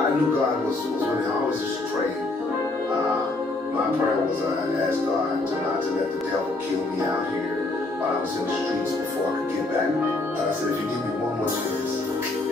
I knew God was, was with me. I always just prayed. Uh, my prayer was uh, I asked God to not to let the devil kill me out here while I was in the streets before I could get back. Uh, I said, if you give me one more chance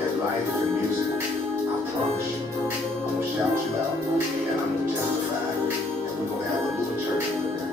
at life and music, I promise you, I'm going to shout you out and I'm going to testify and we're going to have a little church in there.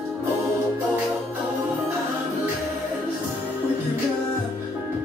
Waking up,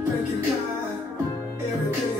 thanking God. Every day is feeling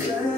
understand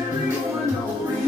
everyone know